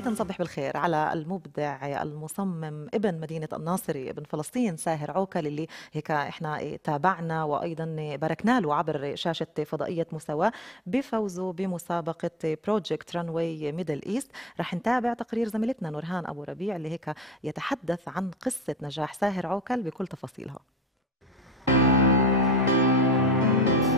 بداية نصبح بالخير على المبدع المصمم ابن مدينة الناصري ابن فلسطين ساهر عوكل اللي هيك إحنا تابعنا وأيضا باركنا له عبر شاشة فضائية مساواة بفوزه بمسابقة Project Runway Middle East رح نتابع تقرير زميلتنا نورهان أبو ربيع اللي هيك يتحدث عن قصة نجاح ساهر عوكل بكل تفاصيلها.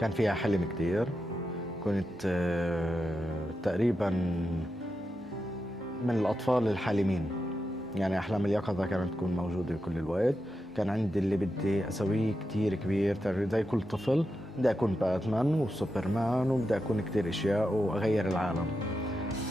كان فيها حلم كتير. كنت آه، تقريبا من الأطفال الحالمين. يعني أحلام اليقظة كانت تكون موجودة كل الوقت. كان عندي اللي بدي أسويه كتير كبير زي كل طفل. بدي أكون باتمان وسوبرمان وبدي أكون كتير أشياء وأغير العالم.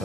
ف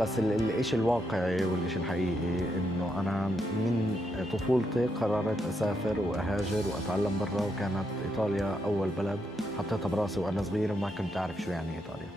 بس ال- الإشي الواقعي والإشي الحقيقي إنه أنا من طفولتي قررت أسافر وأهاجر وأتعلم برا وكانت إيطاليا أول بلد حطيتها براسي وأنا صغير وما كنت أعرف شو يعني إيطاليا.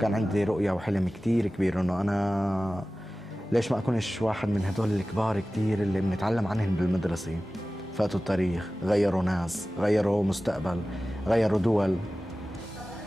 كان عندي رؤية وحلم كتير كبير إنه أنا ليش ما أكونش واحد من هدول الكبار كتير اللي بنتعلم عنهم بالمدرسة؟ فاتوا التاريخ غيروا ناس غيروا مستقبل غيروا دول.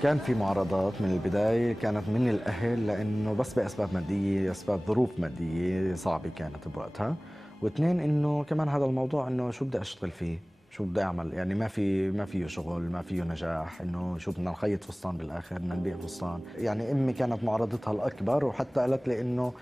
كان في معارضات من البداية كانت من الأهل لأنه بس بأسباب مادية أسباب ظروف مادية صعبة كانت بوقتها. واثنين إنه كمان هذا الموضوع إنه شو بدي أشتغل فيه؟ شو بدي أعمل؟ يعني ما في ما فيه شغل ما فيه نجاح إنه شو بدنا نخيط فستان بالآخر بدنا نبيع فستان. يعني أمي كانت معارضتها الأكبر وحتى قالت لي إنه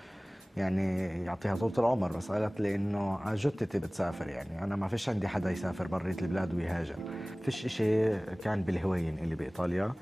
يعني يعطيها طول العمر بس قالت لي إنه جثتي بتسافر يعني. أنا ما فيش عندي حدا يسافر بريت البلاد ويهاجر. فيش إشي كان بالهوين اللي بإيطاليا.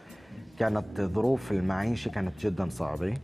كانت ظروف المعيشة كانت جدا صعبة.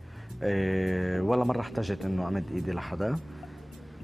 إيه، ولا مرة احتجت إنه أمد إيدي لحدا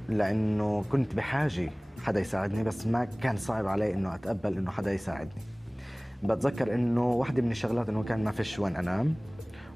لأنه كنت بحاجة حدا يساعدني بس ما كان صعب علي إنه أتقبل إنه حدا يساعدني. بتذكر إنه واحدة من الشغلات إنه كان ما فيش وين أنام.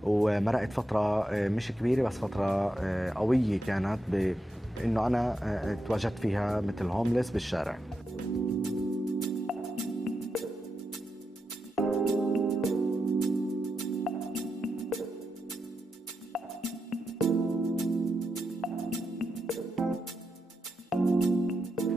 ومرقت فترة آه، مش كبيرة بس فترة آه، قوية كانت بإنه أنا آه، تواجدت فيها مثل هومليس بالشارع.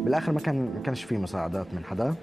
بالآخر ما كان ما كانش في مساعدات من حدا.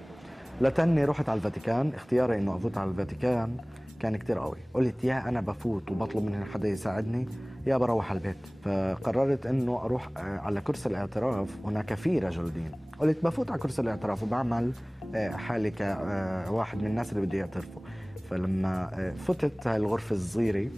لتني رحت على الفاتيكان اختياري إنه أفوت على الفاتيكان. كان كتير قوي. قلت يا أنا بفوت وبطلب من حدا يساعدني يا بروح على البيت. فقررت إنه أروح آه، على كرسي الاعتراف. هناك في رجل دين. قلت بفوت على كرسي الاعتراف وبعمل آه، حالي كواحد من الناس اللي بده يعترفوا فلما آه، فتت هاي الغرفه الصغيرة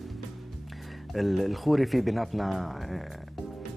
ال- الخوري في بيناتنا آه،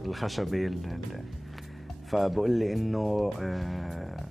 الخشبي ال- ال- فبقول لي إنه آه،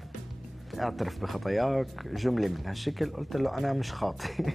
اعترف بخطاياك جملة من هالشكل. قلت له أنا مش خاطي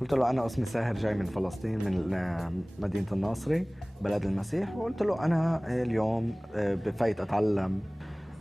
قلت له أنا اسمي ساهر جاي من فلسطين من مدينة الناصري بلد المسيح. وقلت له أنا اليوم آه، بفايت أتعلم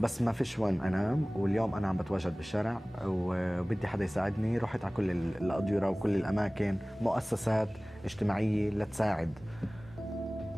بس ما فيش وين أنام. واليوم أنا عم بتواجد بالشارع وبدي حدا يساعدني. رحت على كل ال- الأديرة وكل الأماكن مؤسسات اجتماعية لتساعد.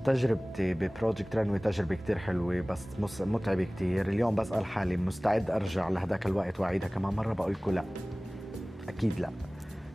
تجربتي ب Project Runway تجربة كتير حلوة بس متعبة كتير. اليوم بسأل حالي مستعد أرجع لهداك الوقت وأعيدها كمان مرة؟ بقول لكم لا. أكيد لا.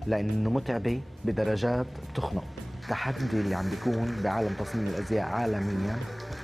لأنه متعبة بدرجات بتخنق التحدي اللي عم بيكون بعالم تصميم الأزياء عالميا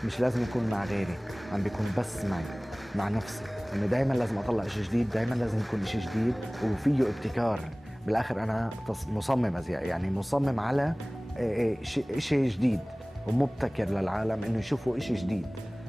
مش لازم يكون مع غيري عم بيكون بس معي مع نفسي. إنه دائما لازم أطلع شيء جديد دائما لازم يكون شيء جديد وفيه ابتكار. بالآخر أنا مصمم أزياء يعني مصمم على إيه إيه شيء جديد ومبتكر للعالم إنه يشوفوا شيء جديد.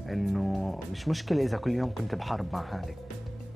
إنه مش مشكلة إذا كل يوم كنت بحارب مع حالي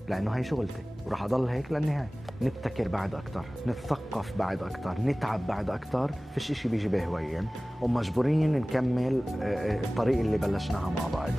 لأنه هي شغلتي وراح أضل هيك للنهاية. نبتكر بعد أكثر نتثقف بعد أكثر نتعب بعد أكثر فيش إشي بيجي بهوين ومجبورين نكمل آه، آه، الطريق اللي بلشناها مع بعض.